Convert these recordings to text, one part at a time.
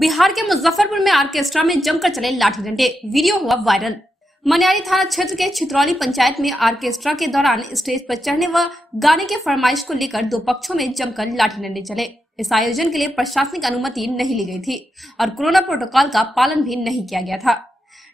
बिहार के मुजफ्फरपुर में ऑर्केस्ट्रा में जमकर चले लाठी डंडे। वीडियो हुआ वायरल। मनियारी थाना क्षेत्र के छित्रौली पंचायत में ऑर्केस्ट्रा के दौरान स्टेज पर चढ़ने व गाने के फरमाइश को लेकर दो पक्षों में जमकर लाठी डंडे चले। इस आयोजन के लिए प्रशासनिक अनुमति नहीं ली गई थी और कोरोना प्रोटोकॉल का पालन भी नहीं किया गया था।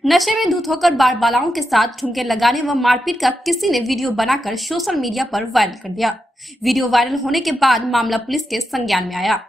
नशे में धूत होकर बार बालाओं के साथ ठुमके लगाने व मारपीट का किसी ने वीडियो बनाकर सोशल मीडिया पर वायरल कर दिया। वीडियो वायरल होने के बाद मामला पुलिस के संज्ञान में आया।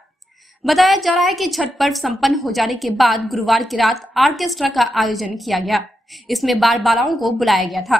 बताया जा रहा है कि छठ पर्व संपन्न हो जाने के बाद गुरुवार की रात ऑर्केस्ट्रा का आयोजन किया गया। इसमें बार बालाओं को बुलाया गया था।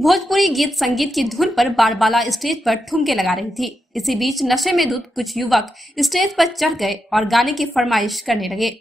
भोजपुरी गीत संगीत की धुन पर बार बाला स्टेज पर ठुमके लगा रही थी। इसी बीच नशे में दूध कुछ युवक स्टेज पर चढ़ गए और गाने की फरमाइश करने लगे।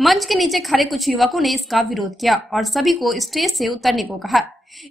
मंच के नीचे खड़े कुछ युवकों ने इसका विरोध किया और सभी को स्टेज से उतरने को कहा।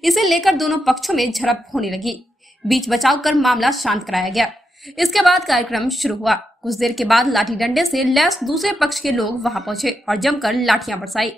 इसे लेकर दोनों पक्षों में झड़प होने लगी। बीच बचाव कर मामला शांत कराया गया। इसके बाद कार्यक्रम शुरू हुआ। कुछ देर के बाद लाठी डंडे से लैस दूसरे पक्ष के लोग वहाँ पहुँचे और जमकर लाठियाँ बरसाई।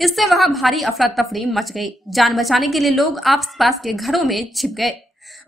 इससे वहाँ भारी अफरा तफरी मच गई। जान बचाने के लिए लोग आस पास के घरों में छिप गए।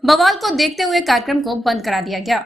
बवाल को देखते हुए कार्यक्रम को बंद करा दिया गया।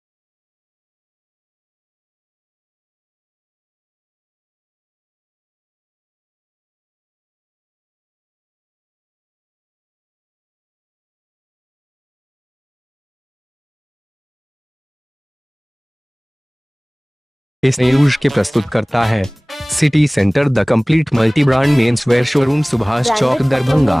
इस न्यूज़ के प्रस्तुत करता है। City centre the complete multi brand menswear showroom Subhash Chowk Darbhanga.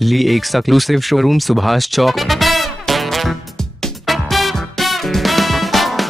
ली एक सक्लूसिव शोरूम सुभाष चौक।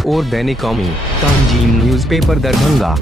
और दैनिक कौमी तंजीम न्यूज़पेपर दरभंगा।